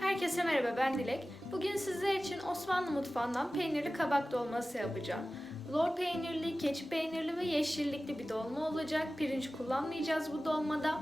Herkese merhaba ben Dilek. Bugün sizler için Osmanlı mutfağından peynirli kabak dolması yapacağım. Lor peynirli, keçi peynirli ve yeşillikli bir dolma olacak. Pirinç kullanmayacağız bu dolmada.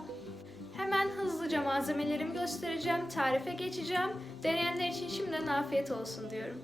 Hemen hızlıca malzemelerimi göstereceğim, tarife geçeceğim. Deneyenler için şimdiden afiyet olsun diyorum.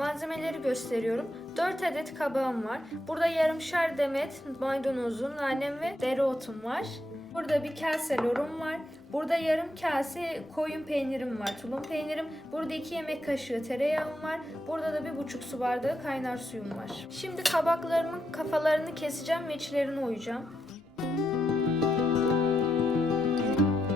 Malzemeleri gösteriyorum. 4 adet kabağım var. Burada yarımşar demet maydanozum, nanem ve dereotum var. Burada bir kase lorum var. Burada yarım kase koyun peynirim var, tulum peynirim. Burada 2 yemek kaşığı tereyağım var. Burada da bir buçuk su bardağı kaynar suyum var. Şimdi kabaklarımın kafalarını keseceğim ve içlerini oyacağım.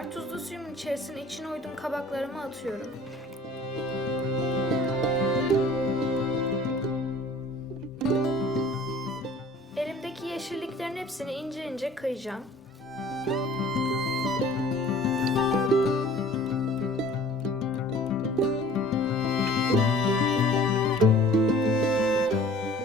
Var. Tuzlu suyumun içerisine içine oyduğum kabaklarımı atıyorum. Elimdeki yeşilliklerin hepsini ince ince kıyacağım.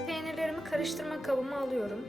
Peynirlerimi karıştırma kabıma alıyorum.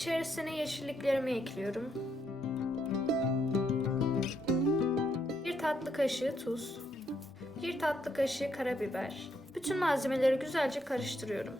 İçerisine yeşilliklerimi ekliyorum. Bir tatlı kaşığı tuz. Bir tatlı kaşığı karabiber. Bütün malzemeleri güzelce karıştırıyorum.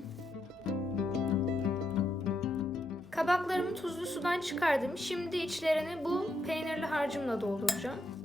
Kabaklarımı tuzlu sudan çıkardım. Şimdi içlerini bu peynirli harcımla dolduracağım.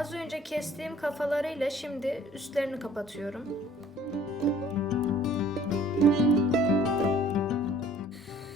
Az önce kestiğim kafalarıyla şimdi üstlerini kapatıyorum.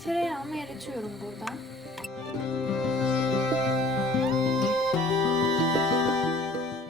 Tereyağımı eritiyorum buradan.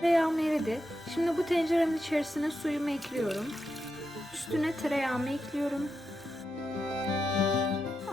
Tereyağım eridi. Şimdi bu tenceremin içerisine suyumu ekliyorum. Üstüne tereyağımı ekliyorum.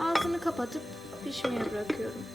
Ağzını kapatıp pişmeye bırakıyorum.